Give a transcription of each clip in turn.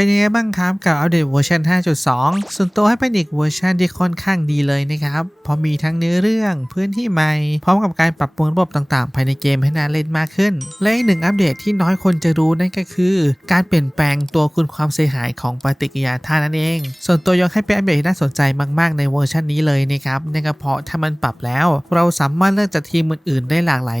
เป็นยังไงบ้างครับกับอัปเดตเวอร์ชัน5.2 ส่วนตัวให้เป็นอีกเวอร์ชันที่ค่อนข้างดีเลยนะครับเพราะมีทั้งเนื้อเรื่องพื้นที่ใหม่ พร้อมกับการปรับปรุงระบบต่างๆ ภายในเกมให้น่าเล่นมากขึ้น และอีกหนึ่งอัปเดตที่น้อยคนจะรู้นั่นก็คือ การเปลี่ยนแปลงตัวคุณความเสียหายของปฏิกิริยาท่านั่นเอง ส่วนตัวยกให้เป็นอัปเดตที่น่าสนใจมากๆในเวอร์ชันนี้เลยนะครับนั่นก็เพาะถ้ามันปรับแล้ว เราสามารถเลือกจากทีมอื่นๆได้หลากหลาย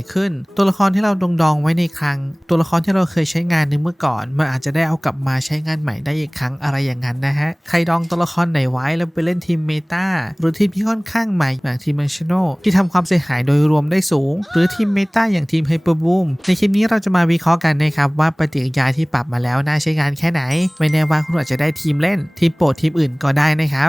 ขึ้น ตัวละครที่เราดองๆไว้ในคลัง ตัวละครที่เราเคยใช้งานในเมื่อก่อนมันอาจจะได้เอากลับมาใช้งานหม่ได้อีกครั้งอะไรอย่างนั้นนะฮะ ใครดองตัวละครไหนไว้แล้วไปเล่นทีมเมตาหรือทีมที่ค่อนข้างใหม่อย่างทีมแมชโนที่ทำความเสียหายโดยรวมได้สูง หรือทีมเมตาอย่างทีมไฮเปอร์บูมในคลิปนี้เราจะมาวิเคราะห์กันนะครับว่าปฏิกิริยาที่ปรับมาแล้วน่าใช้งานแค่ไหน ไม่แน่ว่าคุณอาจจะได้ทีมเล่นทีมโปรดทีมอื่นก็ได้นะครั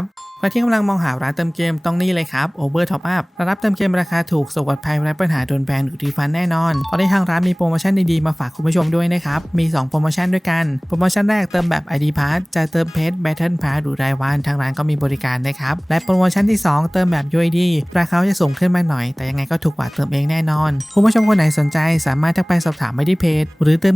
บ ใครที่กำลังมองหาร้านเติมเกมต้องนี่เลยครับ Over Top Up ร,รับเติมเกมราคาถูกสวัสดภัยไร้ปัญหาโดนแบนหรือดีฟันแน่นอน ตอนนี้ทางร้านมีโปรโมชั่นดีๆมาฝากคุณผู้ชมด้วยนะครับ มี 2 โปรโมชั่นด้วยกัน โปรโมชั่นแรกเติมแบบ ID Pass จะเติมเพชร Battle Pass หรือรายวันทางร้านก็มีบริการนะครับ และโปรโมชั่นที่ 2 เติมแบบ UID ราคาจะสูงขึ้นมาหน่อย แต่ยังไงก็ถูกกว่าเติมเองแน่นอน คุณผู้ชมคนไหนสนใจสามารถทักไปสอบถามไปที่เพจหรือเติม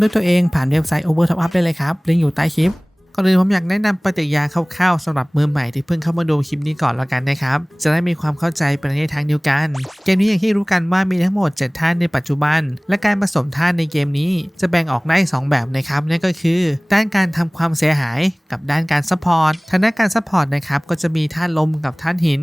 ด้วยตัวเองผ่านเว็บไซต์ Over Top Up ได้เลยครับลิงก์อยู่ใต้คลิป ก่อนอื่นผมอยากแนะนำปฏิกิริยาคร่าวๆสำหรับมือใหม่ที่เพิ่งเข้ามาดูคลิปนี้ก่อนแล้วกันนะครับ จะได้มีความเข้าใจไปในทางเดียวกัน เกมนี้อย่างที่รู้กันว่ามีทั้งหมด 7 ท่านในปัจจุบัน และการผสมท่านในเกมนี้จะแบ่งออกได้ 2 แบบนะครับนั่นก็คือ ด้านการทำความเสียหายกับด้านการซัพพอร์ตทางด้านการซัพพอร์ตนะครับก็จะมีท่านลมกับท่านหิน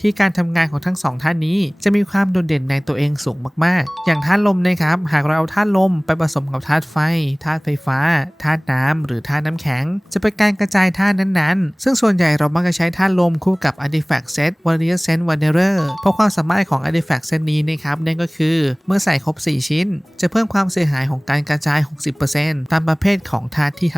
ที่การทำงานของทั้งสองท่านนี้ จะมีความโดดเด่นในตัวเองสูงมากๆ อย่างธาตุลมนะครับ หากเราเอาธาตุลมไปผสมกับธาตุไฟ ธาตุไฟฟ้า ธาตุน้ำหรือธาตุน้ำแข็ง จะเป็นการกระจายธาตุนั้นๆ ซึ่งส่วนใหญ่เรามักจะใช้ธาตุลมคู่กับ Artifact Set Warrior Sense Wanderer เพราะความสามารถของ Artifact Set นี้นะครับนั่นก็คือ เมื่อใส่ครบ 4 ชิ้น จะเพิ่มความเสียหายของการกระจาย 60%ตามประเภทของธาตุที่ท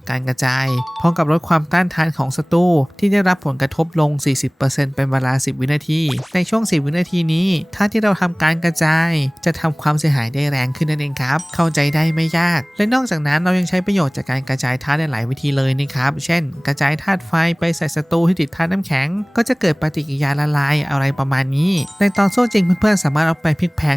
ำการกระจายพร้อมกับลดความต้านทานของศัตรูที่ได้รับผลกระทบลง 40%เป็นเวลา 10 วินาทีในช่วง 10 วินาทีนี้ธาตุที่เราทำการกระจาย จะทำความเสียหายได้แรงขึ้นนั่นเองครับ เข้าใจได้ไม่ยาก และนอกจากนั้นเรายังใช้ประโยชน์จากการกระจายธาตุได้หลายวิธีเลยนะครับ เช่น กระจายธาตุไฟไปใส่ศัตรูที่ติดธาตุน้ำแข็ง ก็จะเกิดปฏิกิริยาละลายอะไรประมาณนี้ ในตอนโซ่จริงเพื่อนๆสามารถเอาไปพลิกแพลง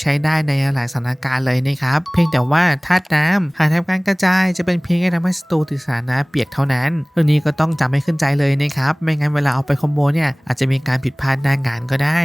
ใช้ได้ในหลายสถานการณ์เลยนะครับ เพียงแต่ว่าธาตุน้ำหากทำการกระจายจะเป็นเพียงแค่ทำให้ศัตรูติดสถานะเปียกเท่านั้นเรื่องนี้ก็ต้องจำให้ขึ้นใจเลยนะครับ ไม่งั้นเวลาเอาไปคอมโบเนี่ยอาจจะมีการผิดพลาดหน้งานก็ได้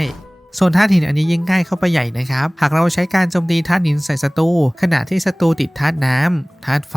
ส่วนธาตุหินอันนี้ยิ่งง่ายเข้าไปใหญ่นะครับ หากเราใช้การโจมตีธาตุหินใส่ศัตรูขณะที่ศัตรูติดธาตุน้ำธาตุไฟ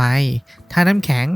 ธาตุน้ำแข็ง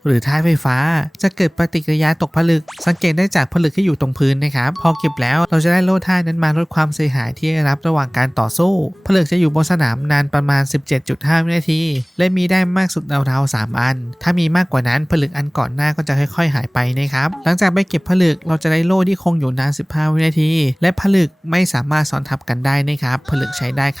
หรือธาไฟฟ้า จะเกิดปฏิกิริยาตกผลึก สังเกตได้จากผลึกที่อยู่ตรงพื้นนะครับ พอเก็บแล้วเราจะได้โล่านั้นมาลดความเสียหายที่ได้รับระหว่างการต่อสู้ ผลึกจะอยู่บนสนามนานประมาณ 17.5 วินาที และมีได้มากสุดราวๆ3อัน ถ้ามีมากกว่านั้นผลึกอันก่อนหน้าก็จะค่อย ๆ หายไปนะครับ หลังจากไปเก็บผลึกเราจะได้โล่ที่คงอยู่นาน 15 วินาที และผลึกไม่สามารถซ้อนทับกันได้นะครับ ผลึกใช้ได้ค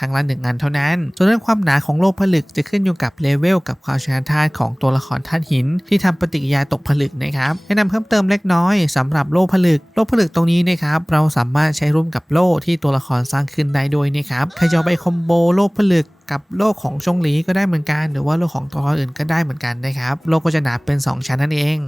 รั้งละหนึ่งอันเท่านั้น ส่วนเรื่องความหนาของโล่ผลึกจะขึ้นอยู่กับเลเวลกับความชำนาญธาของตัวละครธาตุหิน ที่ทำปฏิกิริยาตกผลึกนะครับแนะนำเพิ่มเติมเล็กน้อยสำหรับโล่ผลึกโล่ผลึกตรงนี้นะครับเราสามารถใช้ร่วมกับโล่ที่ตัวละครสร้างขึ้นได้ด้วยนะครับใครจะไปคอมโบโล่ผลึกกับโลกของชงหลีก็ได้เหมือนกัน หรือว่าโลกของตัวละครอื่นก็ได้เหมือนกันนะครับ โลกก็จะหนาเป็น 2 ชั้นนั่นเอง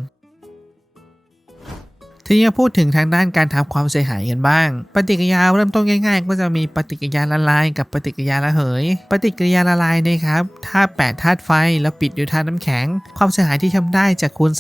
ทีนี้พูดถึงทางด้านการทำความเสียหายกันบ้าง ปฏิกิริยาเริ่มต้นง่าย ๆ ก็จะมีปฏิกิริยาละลาย กับปฏิกิริยาระเหย ปฏิกิริยาละลายนะครับธาตุแปดธาตุไฟแล้วปิดด้วยธาตุน้ำแข็ง ความเสียหายที่ทำได้จะคูณ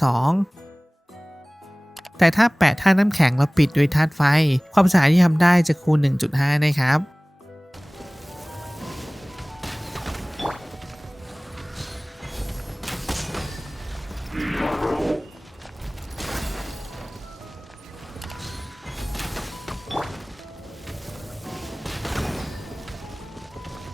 2แต่ถ้าแปะธาตุน้ำแข็งแล้วปิดด้วยธาตุไฟ ความเสียหายที่ทำได้จะคูณ 1.5 นะครับ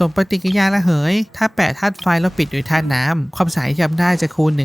ส่วนปฏิกิริยาระเหย ถ้าแปะธาตุไฟแล้วปิดด้วยธาตุน้ำความเสียหายที่ทำได้จะคูณ 1.5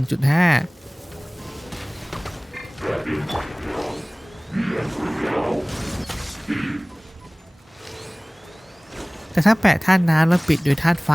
แต่ถ้าแปะธาตุน้ำแล้วปิดด้วยธาตุไฟ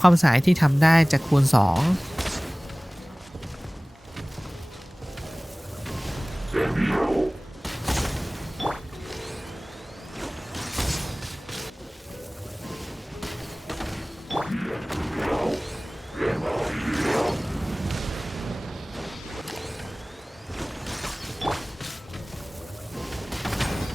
ความสายที่ทำได้จะคูณ 2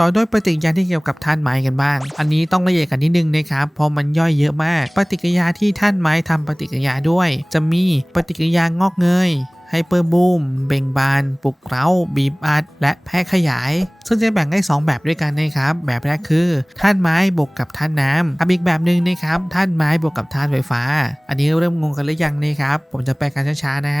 ต่อด้วยปฏิกิริยาที่เกี่ยวกับธาตุไม้กันบ้าง อันนี้ต้องละเอียดกันนิดนึงนะครับเพราะมันย่อยเยอะมาก ปฏิกิริยาที่ธาตุไม้ทำปฏิกิริยาด้วย จะมีปฏิกิริยางอกเงยไฮเปอร์บูม เบ่งบาน ปลุกเร้า บีบอัด และแพร่ขยาย ซึ่งจะแบ่งได้ 2 แบบด้วยกันนะครับ แบบแรกคือธาตุไม้บวกกับธาตุน้ำกับอีกแบบหนึ่งนะครับธาตุไม้บวกกับธาตุไฟฟ้า อันนี้เริ่มงงกันหรือยังนะครับ ผมจะแปลกันช้าๆนะฮ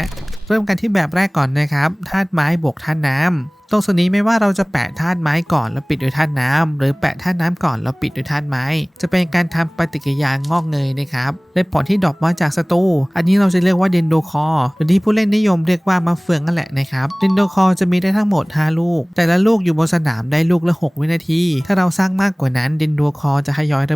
ะ เริ่มกันที่แบบแรกก่อนนะครับธาตุไม้บวกธาตุน้ำ ตรงส่วนนี้ไม่ว่าเราจะแปะธาตุไม้ก่อนแล้วปิดด้วยธาตุน้ำหรือแปะธาตุน้ำก่อนแล้วปิดด้วยธาตุไม้ จะเป็นการทำปฏิกิริยางอกเงยนะครับได้ผลที่ดรอปมาจากศัตรูอันนี้เราจะเรียกว่าเดนโดคอร์หรือที่ผู้เล่นนิยมเรียกว่ามะเฟืองนั่นแหละนะครับเดนโดคอร์จะมีได้ทั้งหมด 5 ลูก แต่ละลูกอยู่บนสนามได้ลูกละ 6 วินาที ถ้าเราสร้างมากกว่านั้นเดนโดคอร์จะทยอยร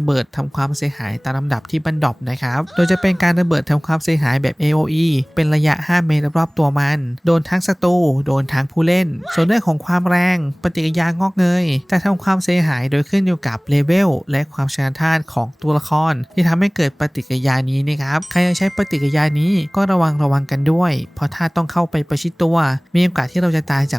ะเบิดทำความเสียหายตามลำดับที่บันดรอปนะครับโดยจะเป็นการระเบิดทำความเสียหายแบบ AOE เป็นระยะ 5 เมตรรอบตัวมัน โดนทั้งศัตรูโดนทั้งผู้เล่น ส่วนเรื่องของความแรง ปฏิกิริยางอกเงยจะทำความเสียหายโดยขึ้นอยู่กับเลเวลและความชาญธานของตัวละคร ที่ทำให้เกิดปฏิกิริยานี้นะครับใครจะใช้ปฏิกิริยานี้ก็ระวังระวังกันด้วย เพราะถ้าต้องเข้าไปประชิดตัว มีโอกาสที่เราจะตายจา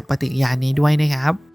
กปฏิกิริยานี้ด้วยนะครับ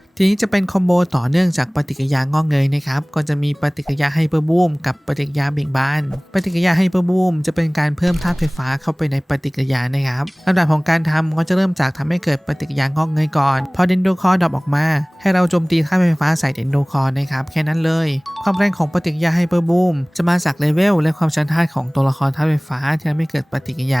ทีนี้จะเป็นคอมโบต่อเนื่องจากปฏิกิริยางอกเงยนะครับ ก็จะมีปฏิกิริยาไฮเปอร์บูมกับปฏิกิริยาเบ่งบาน ปฏิกิริยาไฮเปอร์บูมจะเป็นการเพิ่มธาตุไฟฟ้าเข้าไปในปฏิกิริยานะครับลำดับของการทำก็จะเริ่มจากทำให้เกิดปฏิกิริยางอกเงยก่อน พอเดนโดคอร์ดรอปออกมา ให้เราโจมตีธาตุไฟฟ้าใส่เดนโดคอร์นะครับ แค่นั้นเลย ความแรงของปฏิกิริยาไฮเปอร์บูมจะมาจากเลเวลและความชันธาตุของตัวละครธาตุไฟฟ้าที่ทำให้เกิดปฏิกิริยา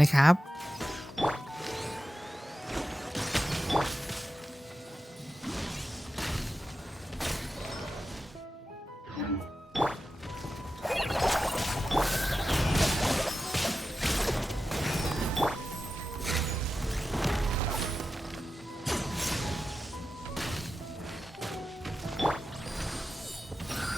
นะครับ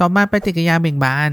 ต่อมาปฏิกิริยาเบ่งบาน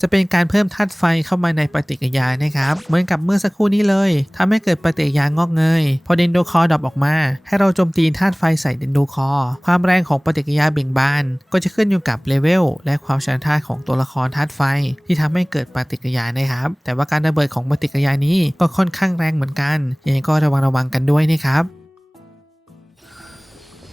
จะเป็นการเพิ่มธาตุไฟเข้ามาในปฏิกิริยานะครับ เหมือนกับเมื่อสักครู่นี้เลยทำให้เกิดปฏิกิริยางอกเงย พอเดนโดคอร์ดรอปออกมา ให้เราโจมตีธาตุไฟใส่เดนโดคอร์ความแรงของปฏิกิริยาเบ่งบาน ก็จะขึ้นอยู่กับเลเวลและความชันธาตุของตัวละครธาตุไฟ ที่ทำให้เกิดปฏิกิริยานะครับ แต่ว่าการระเบิดของปฏิกิริยานี้ก็ค่อนข้างแรงเหมือนกันยังไงก็ระวังระวังกันด้วยนะครับ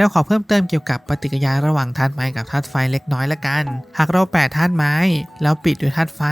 แล้วขอเพิ่มเติมเกี่ยวกับปฏิกิริยาระหว่างธาตุไม้กับธาตุไฟเล็กน้อยละกัน หากเราแปะธาตุไม้แล้วปิดด้วยธาตุไฟ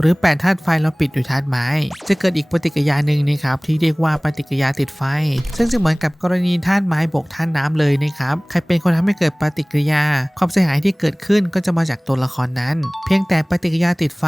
หรือแปะธาตุไฟแล้วปิดด้วยธาตุไม้ จะเกิดอีกปฏิกิริยาหนึ่งนะครับที่เรียกว่าปฏิกิริยาติดไฟ ซึ่งจะเหมือนกับกรณีธาตุไม้บวกธาตุน้ำเลยนะครับใครเป็นคนทำให้เกิดปฏิกิริยา ความเสียหายที่เกิดขึ้นก็จะมาจากตัวละครนั้น เพียงแต่ปฏิกิริยาติดไฟ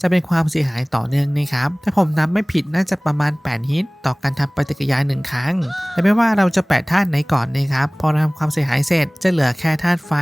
จะเป็นความเสียหายต่อเนื่องนะครับถ้าผมนับไม่ผิดน่าจะประมาณ 8 ฮิต ต่อการทำปฏิกิริยาหนึ่งครั้งและไม่ว่าเราจะแปะธาตุไหนก่อนนะครับพอเราทำความเสียหายเสร็จจะเหลือแค่ธาตุไฟ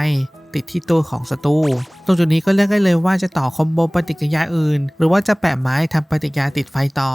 ติดที่ตัวของศัตรู ตรงจุดนี้ก็เลือกได้เลยว่าจะต่อคอมโบปฏิกิริยาอื่น หรือว่าจะแปะไม้ทำปฏิกิริยาติดไฟต่อ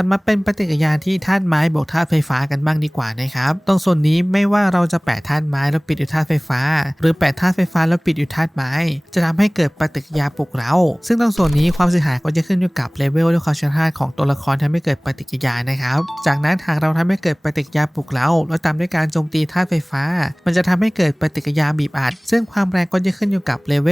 ถัดมาเป็นปฏิกิริยาที่ธาตุไม้บวกธาตุไฟฟ้ากันบ้างดีกว่านะครับ ตรงส่วนนี้ไม่ว่าเราจะแปะธาตุไม้แล้วปิดด้วยธาตุไฟฟ้า หรือแปะธาตุไฟฟ้าแล้วปิดด้วยธาตุไม้ จะทำให้เกิดปฏิกิริยาปลุกเร้าซึ่งตรงส่วนนี้ความเสียหายก็จะขึ้นอยู่กับเลเวลและความชาธาของตัวละครทำให้เกิดปฏิกิริยานะครับ จากนั้นหากเราทำให้เกิดปฏิกิริยาปลุกเร้าแล้วตามด้วยการโจมตีธาตุไฟฟ้า มันจะทำให้เกิดปฏิกิริยาบีบอัด ซึ่งความแรงก็จะขึ้นอยู่กับเลเว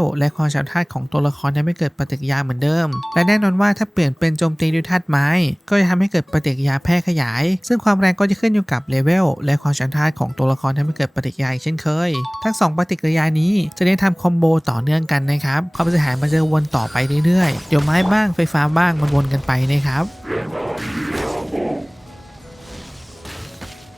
ลและความชาธาของตัวละครทำให้เกิดปฏิกิริยาเหมือนเดิม และแน่นอนว่าถ้าเปลี่ยนเป็นโจมตีด้วยธาตุไม้ ก็จะทำให้เกิดปฏิกิริยาแพร่ขยาย ซึ่งความแรงก็จะขึ้นอยู่กับเลเวลและความชันทาของตัวละครทำให้เกิดปฏิกิริยาอีกเช่นเคย ทั้งสองปฏิกิริยานี้จะได้ทำคอมโบต่อเนื่องกันนะครับความเสียหายมันจะวนต่อไปเรื่อยๆเดี๋ยวไม้บ้างไฟฟ้าบ้างมันวนกันไปนะครับ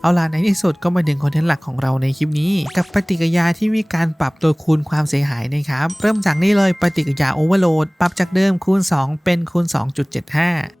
เอาล่ะในที่สุดก็มาถึงคอนเทนต์หลักของเราในคลิปนี้ กับปฏิกิริยาที่มีการปรับตัวคูณความเสียหายนะครับ เริ่มจากนี่เลยปฏิกิริยาโอเวอร์โหลดปรับจากเดิมคูณ 2 เป็นคูณ 2.75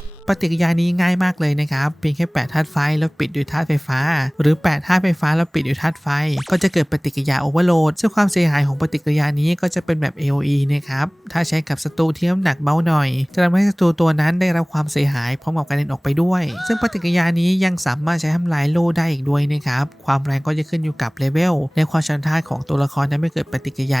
ปฏิกิริยานี้ง่ายมากเลยนะครับเพียงแค่แปะธาตุไฟแล้วปิดด้วยธาตุไฟฟ้า หรือแปะธาตุไฟฟ้าแล้วปิดด้วยธาตุไฟ ก็จะเกิดปฏิกิริยาโอเวอร์โหลดซึ่งความเสียหายของปฏิกิริยานี้ก็จะเป็นแบบ AOE นะครับถ้าใช้กับศัตรูที่น้ำหนักเบาหน่อย จะทำให้ศัตรูตัวนั้นได้รับความเสียหายพร้อมกับการเดินออกไปด้วย ซึ่งปฏิกิริยานี้ยังสามารถใช้ทำลายโล่ได้อีกด้วยนะครับความแรงก็จะขึ้นอยู่กับเลเวลและความชันทาของตัวละครที่ไม่เกิดปฏิกิริยา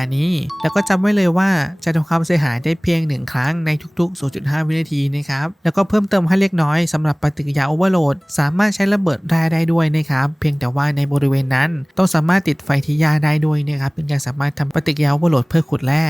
นี้แล้วก็จำไว้เลยว่าจะทำความเสียหายได้เพียงหนึ่งครั้งในทุก ๆ 0.5 วินาทีนะครับแล้วก็เพิ่มเติมให้เล็กน้อยสำหรับปฏิกิริยาโอเวอร์โหลดสามารถใช้ระเบิดรายได้ด้วยนะครับเพียงแต่ว่าในบริเวณนั้นต้องสามารถติดไฟที่ยาได้ด้วยนะครับเป็นการสามารถทำปฏิกิริยาโอเวอร์โหลดเพื่อขุดแร่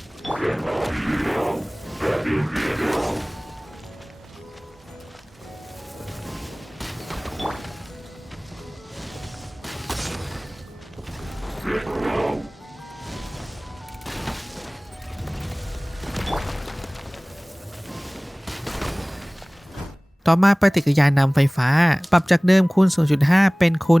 ต่อมาปฏิกิริยานำไฟฟ้า ปรับจากเดิมคูณ 0.5 เป็นคูณ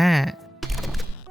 1.5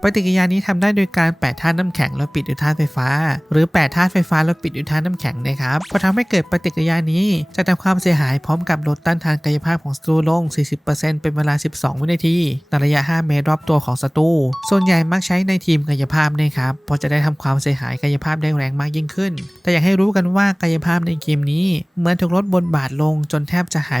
ปฏิกิริยานี้ทำได้โดยการแปะธาตุน้ำแข็งแล้วปิดด้วยธาตุไฟฟ้า หรือแปะธาตุไฟฟ้าแล้วปิดด้วยธาตุน้ำแข็งนะครับพอทำให้เกิดปฏิกิริยานี้จะทำความเสียหายพร้อมกับลดต้านทานกายภาพของศัตรูลง 40%เป็นเวลา 12 วินาทีในระยะ 5 เมตรรอบตัวของศัตรูส่วนใหญ่มักใช้ในทีมกายภาพนะครับเพราะจะได้ทำความเสียหายกายภาพได้แรงมากยิ่งขึ้น แต่อยากให้รู้กันว่ากายภาพในเกมนี้เหมือนถูกลดบทบาทลงจนแทบจะหาย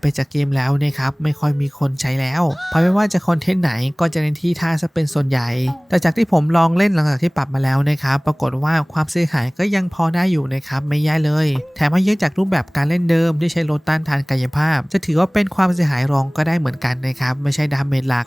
ไปจากเกมแล้วนะครับไม่ค่อยมีคนใช้แล้วเพราะไม่ว่าจะคอนเทนต์ไหนก็จะเน้นที่ท่าซะเป็นส่วนใหญ่แต่จากที่ผมลองเล่นหลังจากที่ปรับมาแล้วนะครับ ปรากฏว่าความเสียหายก็ยังพอได้อยู่นะครับ ไม่แย่เลย แถมมาเยอะจากรูปแบบการเล่นเดิมที่ใช้ลดต้านทานกายภาพ จะถือว่าเป็นความเสียหายรองก็ได้เหมือนกันนะครับ ไม่ใช่ดาเมจหลัก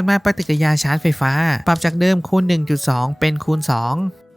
ถัดมาปฏิกิริยาชาร์จไฟฟ้า ปรับจากเดิมคูณ 1.2 เป็นคูณ 2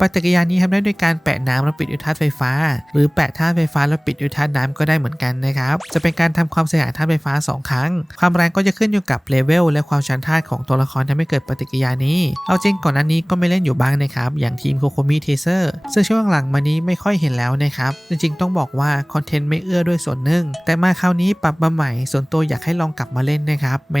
ปฏิกิริยานี้ทำได้ด้วยการแปะน้ำแล้วปิดด้วยธาตุไฟฟ้า หรือแปะธาตุไฟฟ้าแล้วปิดด้วยธาตุน้ำก็ได้เหมือนกันนะครับ จะเป็นการทำความเสียหายธาตุไฟฟ้า 2 ครั้ง ความแรงก็จะขึ้นอยู่กับเลเวลและความชันธาตุของตัวละครทำให้เกิดปฏิกิริยานี้ เอาจริงก่อนหน้านี้ก็ไม่เล่นอยู่บ้างนะครับ อย่างทีมโคโคมิเทเซอร์ซึ่งช่วงหลังมานี้ไม่ค่อยเห็นแล้วนะครับ จริงๆ ต้องบอกว่าคอนเทนต์ไม่เอื้อด้วยส่วนหนึ่ง แต่มาคราวนี้ปรับมาใหม่ ส่วนตัวอยากให้ลองกลับมาเล่นนะครับ ไม่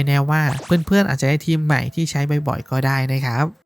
แน่ว่าเพื่อนๆอาจจะได้ทีมใหม่ที่ใช้บ่อยๆก็ได้นะครับ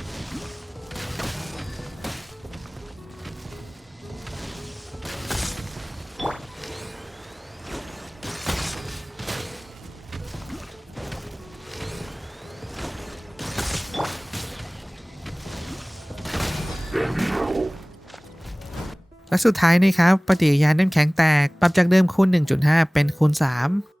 สุดท้ายนะครับปฏิกิริยาน้ำแข็งแตกปรับจากเดิมคูณ1.5 เป็นคูณ 3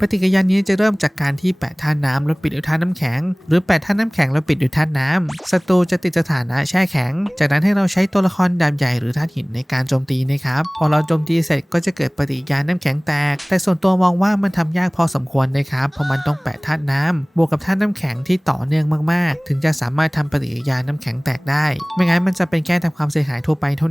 ปฏิกิริยานี้จะเริ่มจากการที่แปะธาตุน้ำแล้วปิดด้วยธาตุน้ำแข็ง หรือแปะธาตุน้ำแข็งแล้วปิดด้วยธาตุน้ำศัตรูจะติดสถานะแช่แข็ง จากนั้นให้เราใช้ตัวละครดาบใหญ่หรือธาตุหินในการโจมตีนะครับพอเราโจมตีเสร็จก็จะเกิดปฏิกิริยาน้ำแข็งแตก แต่ส่วนตัวมองว่ามันทำยากพอสมควรนะครับเพราะมันต้องแปะธาตุน้ำบวกกับธาตุน้ำแข็งที่ต่อเนื่องมากๆ ถึงจะสามารถทำปฏิกิริยาน้ำแข็งแตกได้ ไม่งั้นมันจะเป็นแค่ทำความเสียหายทั่วไปเท่า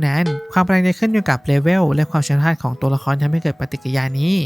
นั้น ความแรงจะขึ้นอยู่กับเลเวลและความชำนาญของตัวละครทำให้เกิดปฏิกิริยานี้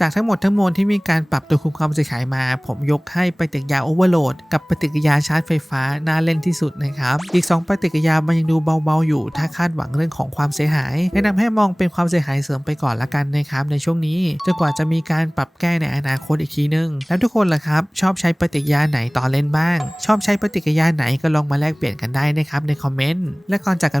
จากทั้งหมดทั้งมวลที่มีการปรับตัวคุมความเสียหายมา ผมยกให้ปฏิกิริยาโอเวอร์โหลดกับปฏิกิริยาชาร์จไฟฟ้าน่าเล่นที่สุดนะครับ อีก 2 ปฏิกิริยามันยังดูเบาๆอยู่ ถ้าคาดหวังเรื่องของความเสียหาย แนะนำให้มองเป็นความเสียหายเสริมไปก่อนละกันนะครับในช่วงนี้จนกว่าจะมีการปรับแก้ในอนาคตอีกทีนึง แล้วทุกคนล่ะครับ ชอบใช้ปฏิกิริยาไหนตอนเล่นบ้าง ชอบใช้ปฏิกิริยาไหนก็ลองมาแลกเปลี่ยนกันได้นะครับในคอมเมนต์และก่อนจากกั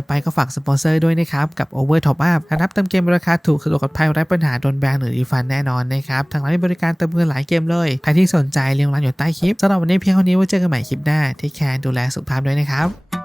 นไปก็ฝากสปอนเซอร์ด้วยนะครับกับ Over Top Up นะครับเติมเกมราคาถูกสะดวกปลอดภัยไร้ปัญหาโดนแบนหรือรีฟันแน่นอนนะครับทางร้านมีบริการเติมเงินหลายเกมเลยใครที่สนใจเรียงร้านอยู่ใต้คลิปสำหรับวันนี้เพียงเท่านี้ไว้เจอกันใหม่คลิปหน้าที่แคร์ดูแลสุขภาพด้วยนะครับ